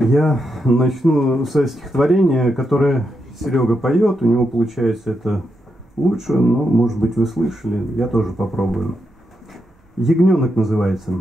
Я начну со стихотворения, которое Серега поет. У него получается это лучше, но, может быть, вы слышали. Я тоже попробую. Ягненок называется.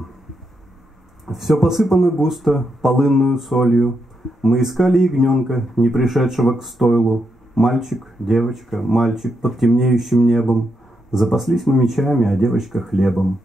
Все посыпано густо полынную солью. Мы искали ягненка, не пришедшего к стойлу. Мальчик, девочка, мальчик под темнеющим небом. Запаслись мы мечами, а девочка хлебом.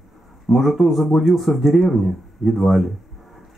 Может, он заблудился в деревне? Едва ли.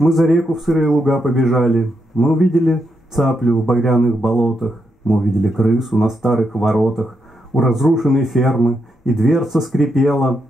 Мы за реку в сырые луга побежали. Мы увидели цаплю в багряных болотах. Мы увидели крысу на старых воротах у разрушенной фермы, и дверца скрипела,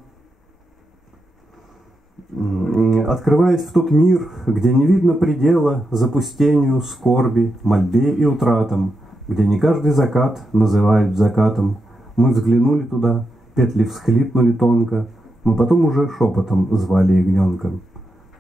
открываясь в тот мир, где не видно предела запустению, скорби, мольбе и утратам, где не каждый закат называют закатом. Мы взглянули туда, петли всхлипнули тонко, мы потом уже шепотом звали ягненка.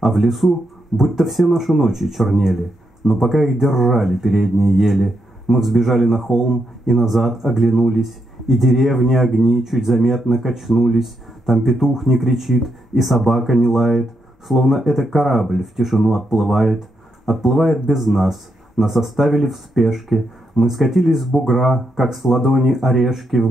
А в лесу будто все наши ночи чернели, но пока их держали передние ели, мы взбежали на холм и назад оглянулись, и деревни огни чуть заметно качнулись, там петух не кричит, и собака не лает, словно это корабль в тишину отплывает, отплывает без нас, нас оставили в спешке, мы скатились с бугра, как с ладони орешки в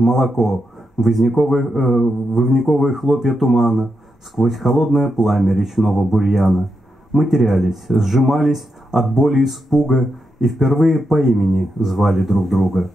молоко, вызняковые, э, хлопья тумана, сквозь холодное пламя речного бурьяна. Мы терялись, сжимались от боли и испуга, и впервые по имени звали друг друга.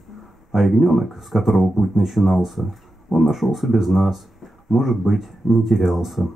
А ягненок, с которого путь начинался, он нашелся без нас, может быть, не терялся.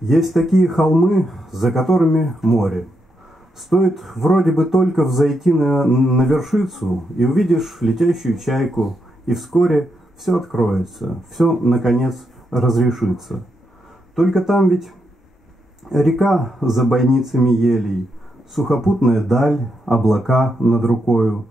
Есть такие холмы, за которыми море. Стоит вроде бы только взойти на, на вершицу, и увидишь летящую чайку, и вскоре все откроется, все, наконец, разрешится. Только там ведь река за бойницами елей, сухопутная даль, облака над рукою.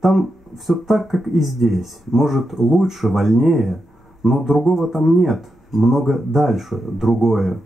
Там все так, как и здесь, может лучше, вольнее, но другого там нет, много дальше другое.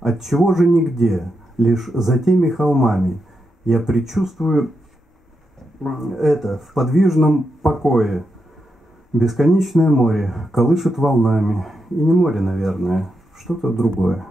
Отчего же нигде, лишь за теми холмами, я предчувствую это в подвижном покое. Бесконечное море колышет волнами. И не море, наверное, что-то другое.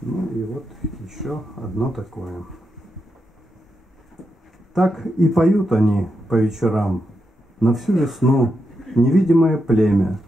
Ну и вот еще одно такое. Так и поют они по вечерам на всю весну невидимое племя,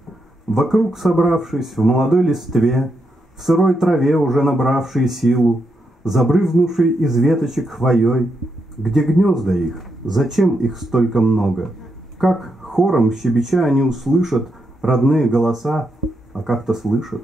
вокруг собравшись в молодой листве, в сырой траве уже набравшие силу, забрызнувшей из веточек хвоей, где гнезда их, зачем их столько много? Как хором щебеча они услышат родные голоса, а как-то слышат.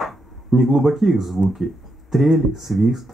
Не глубокие их звуки, трели, свист,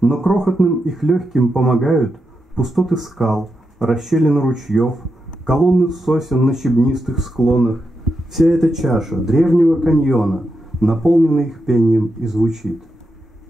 но крохотным их легким помогают пустоты скал, расщелины ручьев, колонны сосен на щебнистых склонах. Вся эта чаша древнего каньона, наполненная их пением, и звучит.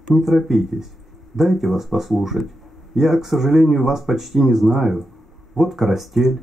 Не торопитесь, дайте вас послушать. Я, к сожалению, вас почти не знаю. Вот карастель,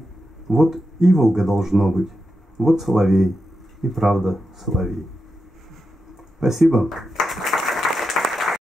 вот Иволга должно быть, вот соловей. И правда соловей. Спасибо.